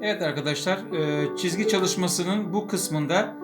Evet arkadaşlar, e, çizgi çalışmasının bu kısmında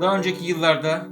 daha önceki yıllarda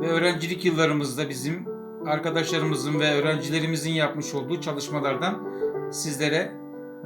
ve öğrencilik yıllarımızda bizim arkadaşlarımızın ve öğrencilerimizin yapmış olduğu çalışmalardan sizlere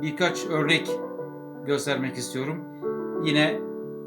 birkaç örnek göstermek istiyorum. Yine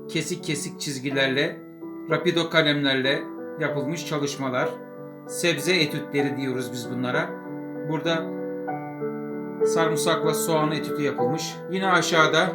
kesik kesik çizgilerle, rapido kalemlerle yapılmış çalışmalar. Sebze etütleri diyoruz biz bunlara. Burada sarımsakla soğan etüdü yapılmış. Yine aşağıda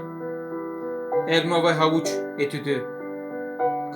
elma ve havuç etüdü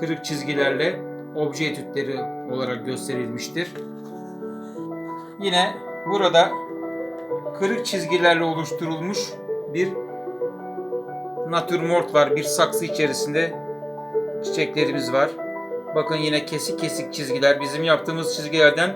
kırık çizgilerle obje etütleri olarak gösterilmiştir. Yine burada kırık çizgilerle oluşturulmuş bir natürmort var. Bir saksı içerisinde çiçeklerimiz var. Bakın yine kesik kesik çizgiler bizim yaptığımız çizgilerden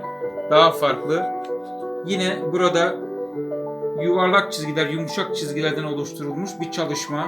daha farklı. Yine burada yuvarlak çizgiler, yumuşak çizgilerden oluşturulmuş bir çalışma.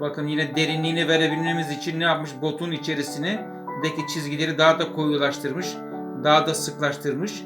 Bakın yine derinliğini verebilmemiz için ne yapmış? Botun içerisine deki çizgileri daha da koyulaştırmış, daha da sıklaştırmış.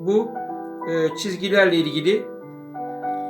Bu e, çizgilerle ilgili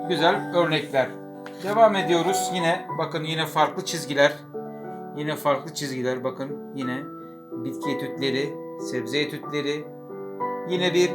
güzel örnekler. Devam ediyoruz. Yine bakın yine farklı çizgiler. Yine farklı çizgiler. Bakın yine bitki etütleri, sebze etütleri. Yine bir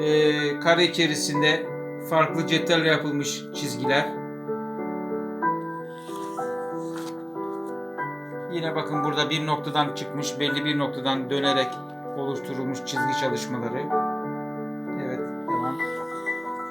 e, kare içerisinde farklı cetvelle yapılmış çizgiler. Yine bakın burada bir noktadan çıkmış, belli bir noktadan dönerek oluşturulmuş çizgi çalışmaları. Evet, devam.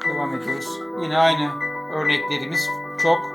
Devam ediyoruz. Yine aynı örneklerimiz çok.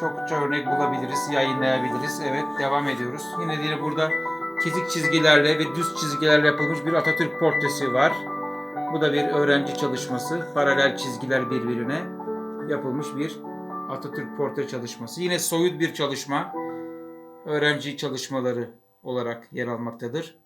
Çokça örnek bulabiliriz, yayınlayabiliriz. Evet, devam ediyoruz. Yine yine burada kesik çizgilerle ve düz çizgilerle yapılmış bir Atatürk portresi var. Bu da bir öğrenci çalışması. Paralel çizgiler birbirine yapılmış bir Atatürk portre çalışması. Yine soyut bir çalışma. Öğrenci çalışmaları olarak yer almaktadır.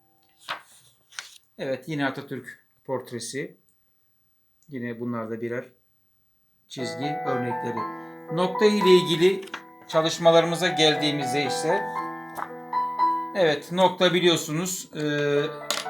Evet yine Atatürk portresi. Yine bunlar da birer çizgi örnekleri. Nokta ile ilgili çalışmalarımıza geldiğimizde ise Evet nokta biliyorsunuz e,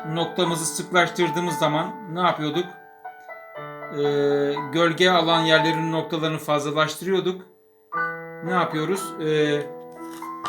noktamızı sıklaştırdığımız zaman ne yapıyorduk? E, gölge alan yerlerin noktalarını fazlalaştırıyorduk. Ne yapıyoruz? E,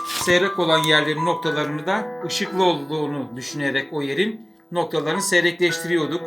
seyrek olan yerlerin noktalarını da ışıklı olduğunu düşünerek o yerin noktalarını seyrekleştiriyorduk.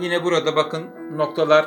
Yine burada bakın noktalar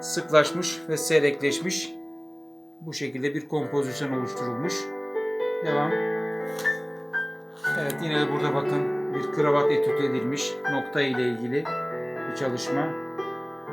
sıklaşmış ve seyrekleşmiş. Bu şekilde bir kompozisyon oluşturulmuş. Devam. Evet yine de burada bakın bir kravat etüt edilmiş nokta ile ilgili bir çalışma.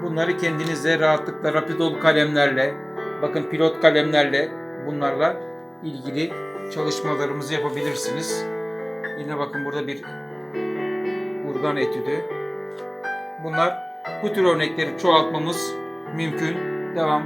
Bunları kendinizde rahatlıkla rapidol kalemlerle, bakın pilot kalemlerle bunlarla ilgili çalışmalarımızı yapabilirsiniz. Yine bakın burada bir urgan etüdü. Bunlar bu tür örnekleri çoğaltmamız mümkün. Devam.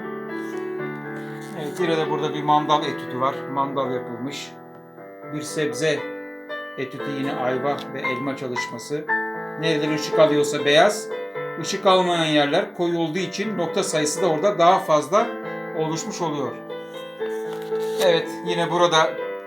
Evet yine de burada bir mandal etüdü var. Mandal yapılmış. Bir sebze etüdü yine ayva ve elma çalışması. Nereleri ışık alıyorsa beyaz, ışık almayan yerler koyu olduğu için nokta sayısı da orada daha fazla oluşmuş oluyor. Evet yine burada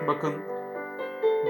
bakın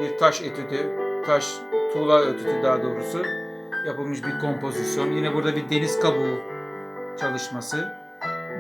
bir taş etüdü, taş tuğla etüdü daha doğrusu yapılmış bir kompozisyon. Yine burada bir deniz kabuğu çalışması.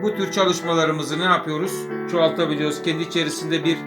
Bu tür çalışmalarımızı ne yapıyoruz? Çoğaltabiliyoruz. Kendi içerisinde bir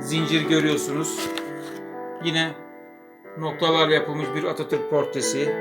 zincir görüyorsunuz. Yine noktalarla yapılmış bir Atatürk portresi.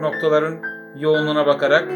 Noktaların yoğunluğuna bakarak,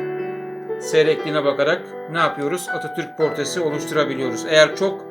seyrekliğine bakarak ne yapıyoruz? Atatürk portresi oluşturabiliyoruz. Eğer çok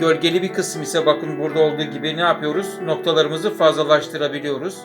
gölgeli bir kısım ise bakın burada olduğu gibi ne yapıyoruz? Noktalarımızı fazlalaştırabiliyoruz.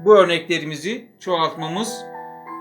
Bu örneklerimizi çoğaltmamız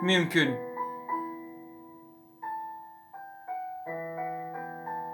mümkün.